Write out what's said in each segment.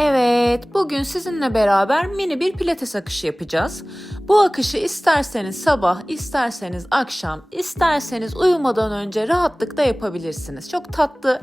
Evet, bugün sizinle beraber mini bir pilates akışı yapacağız. Bu akışı isterseniz sabah, isterseniz akşam, isterseniz uyumadan önce rahatlıkla yapabilirsiniz. Çok tatlı,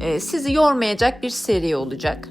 e, sizi yormayacak bir seri olacak.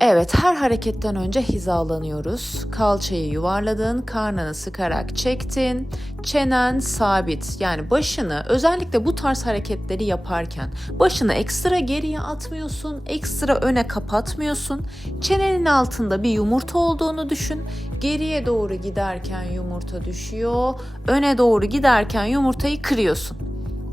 Evet, her hareketten önce hizalanıyoruz. Kalçayı yuvarladın, karnını sıkarak çektin. Çenen sabit. Yani başını özellikle bu tarz hareketleri yaparken başını ekstra geriye atmıyorsun, ekstra öne kapatmıyorsun. Çenenin altında bir yumurta olduğunu düşün. Geriye doğru giderken yumurta düşüyor. Öne doğru giderken yumurtayı kırıyorsun.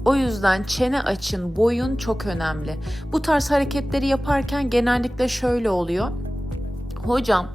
O yüzden çene açın, boyun çok önemli. Bu tarz hareketleri yaparken genellikle şöyle oluyor. Hocam,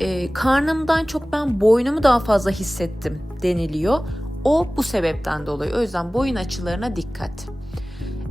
e, karnımdan çok ben boynumu daha fazla hissettim deniliyor. O bu sebepten dolayı. O yüzden boyun açılarına dikkat.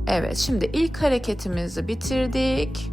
Evet, şimdi ilk hareketimizi bitirdik.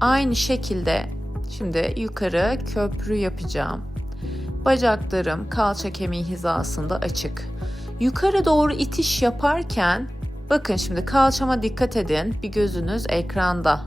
Aynı şekilde şimdi yukarı köprü yapacağım. Bacaklarım kalça kemiği hizasında açık. Yukarı doğru itiş yaparken bakın şimdi kalçama dikkat edin. Bir gözünüz ekranda.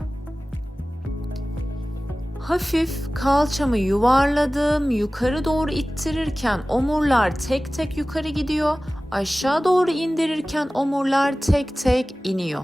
Hafif kalçamı yuvarladım. Yukarı doğru ittirirken omurlar tek tek yukarı gidiyor. Aşağı doğru indirirken omurlar tek tek iniyor.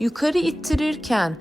Yukarı ittirirken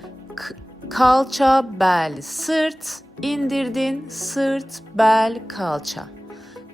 kalça, bel, sırt, indirdin, sırt, bel, kalça.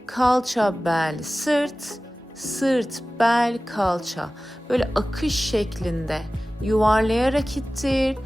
Kalça, bel, sırt, sırt, bel, kalça. Böyle akış şeklinde yuvarlayarak ittir.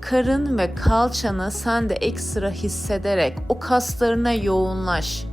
Karın ve kalçanı sen de ekstra hissederek o kaslarına yoğunlaş.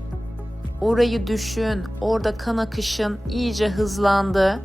Orayı düşün. Orada kan akışın iyice hızlandı.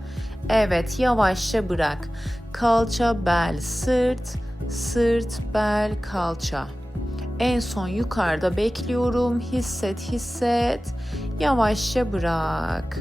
Evet, yavaşça bırak. Kalça, bel, sırt, sırt, bel, kalça. En son yukarıda bekliyorum. Hisset, hisset. Yavaşça bırak.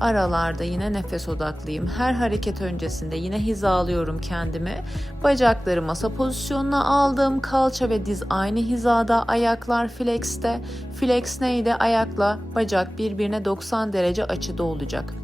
Aralarda yine nefes odaklıyım. Her hareket öncesinde yine hizalıyorum kendimi. Bacakları masa pozisyonuna aldım. Kalça ve diz aynı hizada. Ayaklar flexte. Flex neydi? Ayakla bacak birbirine 90 derece açıda olacak.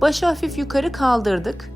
Başı hafif yukarı kaldırdık.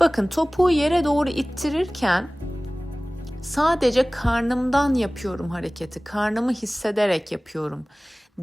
Bakın topuğu yere doğru ittirirken sadece karnımdan yapıyorum hareketi. Karnımı hissederek yapıyorum.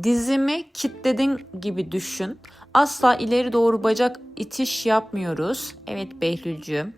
Dizimi kitledin gibi düşün. Asla ileri doğru bacak itiş yapmıyoruz. Evet Behlülcüğüm.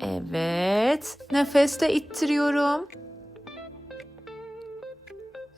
Evet. Nefesle ittiriyorum.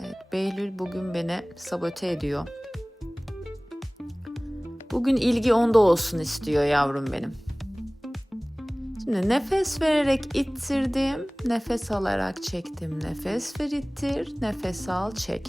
Evet Behlül bugün beni sabote ediyor. Bugün ilgi onda olsun istiyor yavrum benim. Şimdi nefes vererek ittirdim, nefes alarak çektim. Nefes ver ittir, nefes al çek.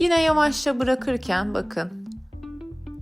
Yine yavaşça bırakırken bakın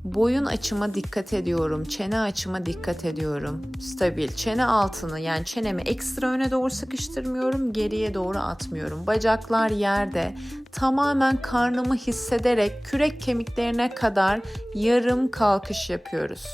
boyun açıma dikkat ediyorum, çene açıma dikkat ediyorum. Stabil. Çene altını yani çenemi ekstra öne doğru sıkıştırmıyorum, geriye doğru atmıyorum. Bacaklar yerde. Tamamen karnımı hissederek kürek kemiklerine kadar yarım kalkış yapıyoruz.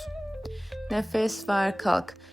Nefes ver kalk.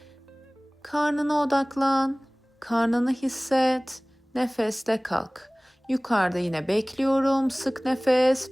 Karnına odaklan. Karnını hisset. Nefesle kalk. Yukarıda yine bekliyorum. Sık nefes.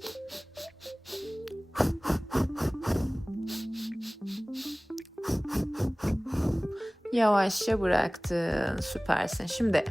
Yavaşça bıraktın. Süpersin. Şimdi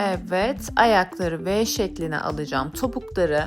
Evet, ayakları V şekline alacağım. Topukları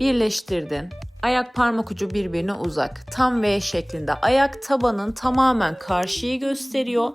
birleştirdin. Ayak parmak ucu birbirine uzak. Tam V şeklinde. Ayak tabanın tamamen karşıyı gösteriyor.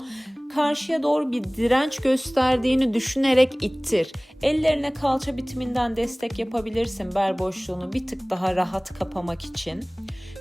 Karşıya doğru bir direnç gösterdiğini düşünerek ittir. Ellerine kalça bitiminden destek yapabilirsin bel boşluğunu bir tık daha rahat kapamak için.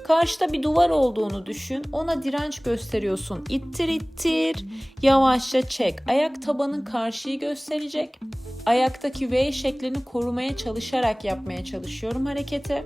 Karşıda bir duvar olduğunu düşün. Ona direnç gösteriyorsun. İttir ittir. Yavaşça çek. Ayak tabanın karşıyı gösterecek. Ayaktaki V şeklini korumaya çalışarak yapmaya çalışıyorum hareketi.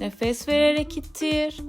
Nefes vererek ittir.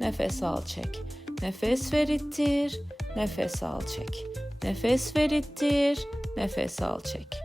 Nefes al çek. Nefes ver ittir. Nefes al çek. Nefes ver ittir. Nefes al çek.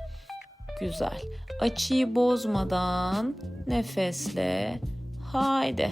Güzel. Açıyı bozmadan nefesle. Haydi.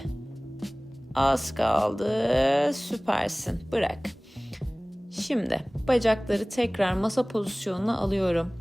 Az kaldı. Süpersin. Bırak. Şimdi bacakları tekrar masa pozisyonuna alıyorum.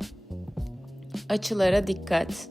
Açılara dikkat.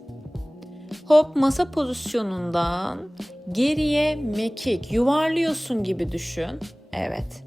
Hop masa pozisyonundan geriye mekik yuvarlıyorsun gibi düşün. Evet.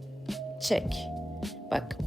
Çek. Bak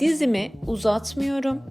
Dizimi uzatmıyorum.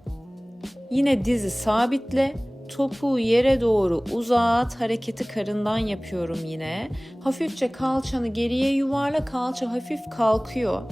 Yine dizi sabitle. Topuğu yere doğru uzat. Hareketi karından yapıyorum yine. Hafifçe kalçanı geriye yuvarla. Kalça hafif kalkıyor.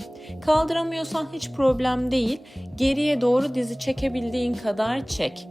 Kaldıramıyorsan hiç problem değil. Geriye doğru dizi çekebildiğin kadar çek.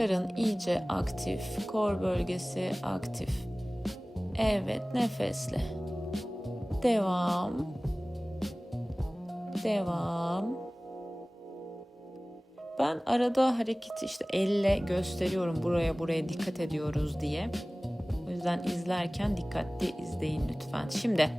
Karın iyice aktif. Kor bölgesi aktif. Evet nefesle. Devam. Devam. Ben arada hareketi işte elle gösteriyorum buraya buraya dikkat ediyoruz diye. O yüzden izlerken dikkatli izleyin lütfen. Şimdi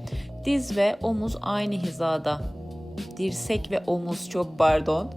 diz ve omuz aynı hizada. Dirsek ve omuz çok pardon.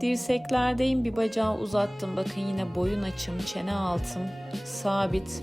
Dirseklerdeyim bir bacağı uzattım. Bakın yine boyun açım, çene altım sabit.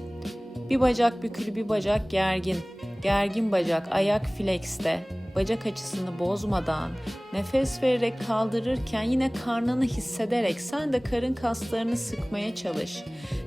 Bir bacak bükülü bir bacak gergin. Gergin bacak ayak flexte. Bacak açısını bozmadan nefes vererek kaldırırken yine karnını hissederek sen de karın kaslarını sıkmaya çalış.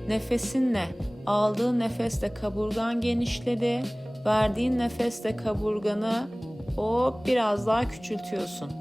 Nefesinle aldığın nefeste kaburgan genişledi. Verdiğin nefeste kaburganı hop biraz daha küçültüyorsun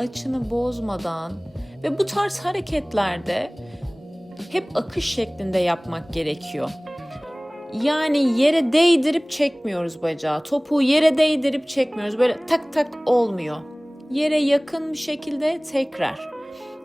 açını bozmadan ve bu tarz hareketlerde hep akış şeklinde yapmak gerekiyor. Yani yere değdirip çekmiyoruz bacağı. Topuğu yere değdirip çekmiyoruz. Böyle tak tak olmuyor. Yere yakın bir şekilde tekrar.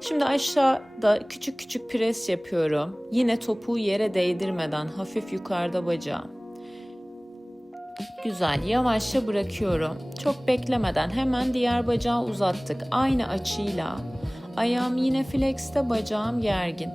Şimdi aşağıda küçük küçük pres yapıyorum. Yine topuğu yere değdirmeden hafif yukarıda bacağım. Güzel. Yavaşça bırakıyorum. Çok beklemeden hemen diğer bacağı uzattık. Aynı açıyla. Ayağım yine flexte, bacağım gergin.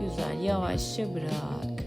Güzel. Yavaşça bırak.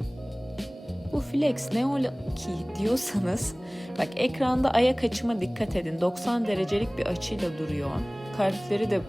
Bu flex ne ola ki diyorsanız bak ekranda ayak açıma dikkat edin. 90 derecelik bir açıyla duruyor. Kalpleri de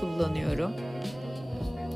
kullanıyorum.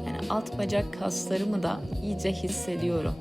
Yani alt bacak kaslarımı da iyice hissediyorum.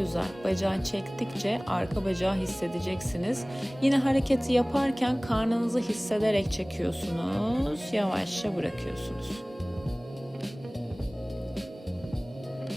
Güzel. Bacağı çektikçe arka bacağı hissedeceksiniz. Yine hareketi yaparken karnınızı hissederek çekiyorsunuz. Yavaşça bırakıyorsunuz.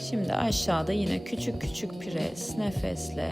Şimdi aşağıda yine küçük küçük pres nefesle.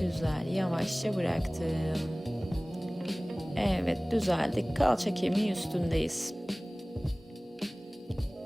Güzel. Yavaşça bıraktım. Evet düzeldik. Kalça kemiği üstündeyiz.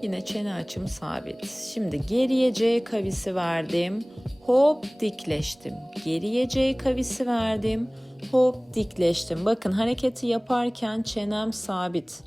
Yine çene açım sabit. Şimdi geriye C kavisi verdim. Hop dikleştim. Geriye C kavisi verdim. Hop dikleştim. Bakın hareketi yaparken çenem sabit.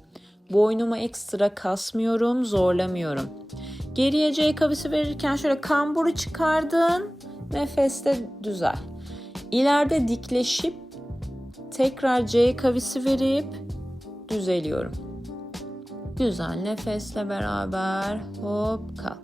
Boynumu ekstra kasmıyorum, zorlamıyorum. Geriye C kavisi verirken şöyle kamburu çıkardın. Nefeste düzel. İleride dikleşip tekrar C kavisi verip düzeliyorum. Güzel. Nefesle beraber hop kalk.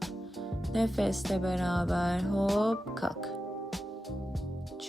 Nefesle beraber hop kalk.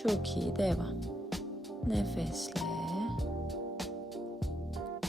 Çok iyi. Devam. Nefesle.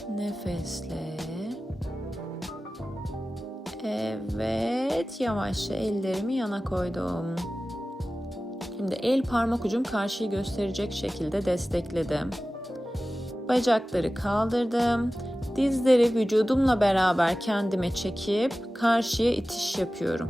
Nefesle. Evet. Yavaşça ellerimi yana koydum. Şimdi el parmak ucum karşıyı gösterecek şekilde destekledim. Bacakları kaldırdım. Dizleri vücudumla beraber kendime çekip karşıya itiş yapıyorum.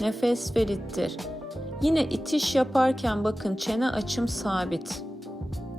Nefes ver ittir. Yine itiş yaparken bakın çene açım sabit.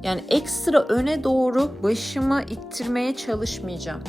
Yani ekstra öne doğru başımı ittirmeye çalışmayacağım.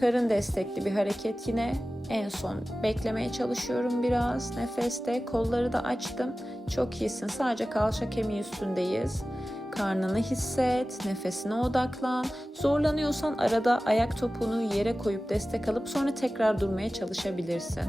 Karın destekli bir hareket yine en son beklemeye çalışıyorum biraz. Nefeste kolları da açtım. Çok iyisin. Sadece kalça kemiği üstündeyiz. Karnını hisset, nefesine odaklan. Zorlanıyorsan arada ayak topuğunu yere koyup destek alıp sonra tekrar durmaya çalışabilirsin.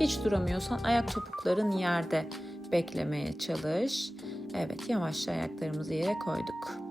Hiç duramıyorsan ayak topukların yerde beklemeye çalış. Evet yavaşça ayaklarımızı yere koyduk.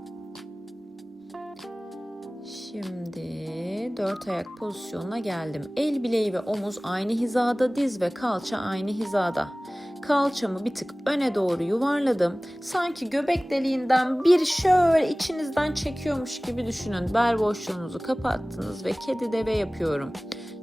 Şimdi dört ayak pozisyonuna geldim. El bileği ve omuz aynı hizada, diz ve kalça aynı hizada. Kalçamı bir tık öne doğru yuvarladım. Sanki göbek deliğinden bir şöyle içinizden çekiyormuş gibi düşünün. Bel boşluğunuzu kapattınız ve kedi deve yapıyorum.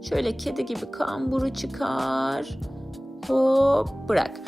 Şöyle kedi gibi kamburu çıkar. Hop bırak.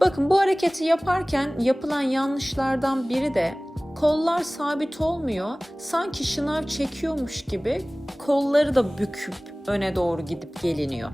Bakın bu hareketi yaparken yapılan yanlışlardan biri de kollar sabit olmuyor. Sanki şınav çekiyormuş gibi kolları da büküp öne doğru gidip geliniyor.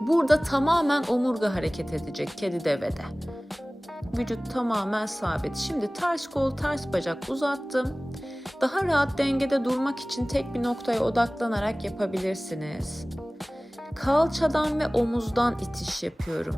Burada tamamen omurga hareket edecek kedi devede. Vücut tamamen sabit. Şimdi ters kol, ters bacak uzattım. Daha rahat dengede durmak için tek bir noktaya odaklanarak yapabilirsiniz. Kalçadan ve omuzdan itiş yapıyorum.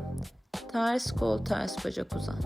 Ters kol, ters bacak uzan.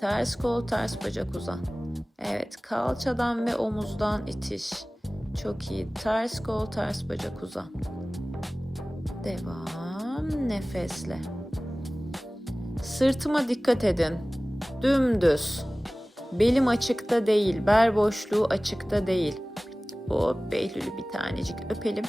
Ters kol, ters bacak uzan. Evet, kalçadan ve omuzdan itiş. Çok iyi. Ters kol, ters bacak uzan. Devam. Nefesle. Sırtıma dikkat edin. Dümdüz. Belim açıkta değil, bel boşluğu açıkta değil. O Behlül'ü bir tanecik öpelim.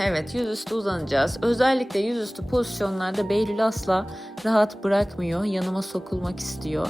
Evet yüzüstü uzanacağız. Özellikle yüzüstü pozisyonlarda Behlül asla rahat bırakmıyor. Yanıma sokulmak istiyor.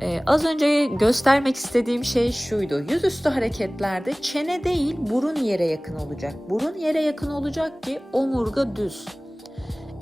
Ee, az önce göstermek istediğim şey şuydu. Yüzüstü hareketlerde çene değil burun yere yakın olacak. Burun yere yakın olacak ki omurga düz.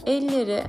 Elleri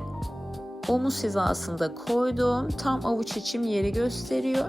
omuz hizasında koydum. Tam avuç içim yeri gösteriyor.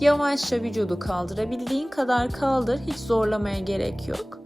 Yavaşça vücudu kaldırabildiğin kadar kaldır. Hiç zorlamaya gerek yok.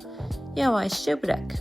Yavaşça bırak.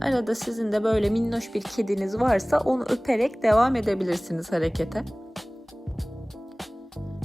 Arada sizin de böyle minnoş bir kediniz varsa onu öperek devam edebilirsiniz harekete.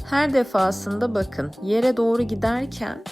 Her defasında bakın yere doğru giderken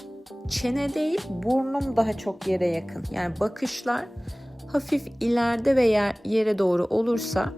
çene değil burnum daha çok yere yakın. Yani bakışlar hafif ileride ve yere doğru olursa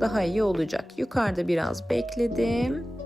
daha iyi olacak. Yukarıda biraz bekledim.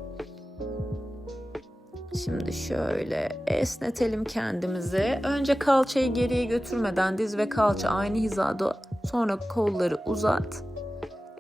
Şimdi şöyle esnetelim kendimizi. Önce kalçayı geriye götürmeden diz ve kalça aynı hizada. Sonra kolları uzat.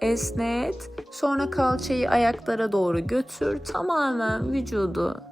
Esnet. Sonra kalçayı ayaklara doğru götür. Tamamen vücudu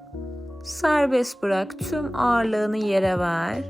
serbest bırak. Tüm ağırlığını yere ver.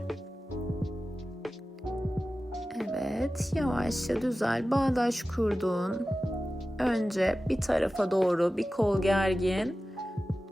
Evet, yavaşça düzel. Bağdaş kurdun. Önce bir tarafa doğru bir kol gergin.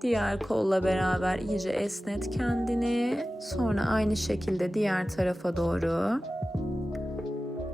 Diğer kolla beraber iyice esnet kendini. Sonra aynı şekilde diğer tarafa doğru.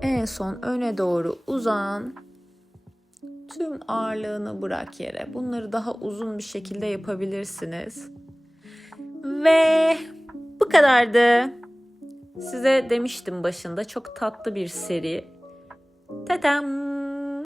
En son öne doğru uzan. Tüm ağırlığını bırak yere. Bunları daha uzun bir şekilde yapabilirsiniz. Ve bu kadardı. Size demiştim başında çok tatlı bir seri. Tatam.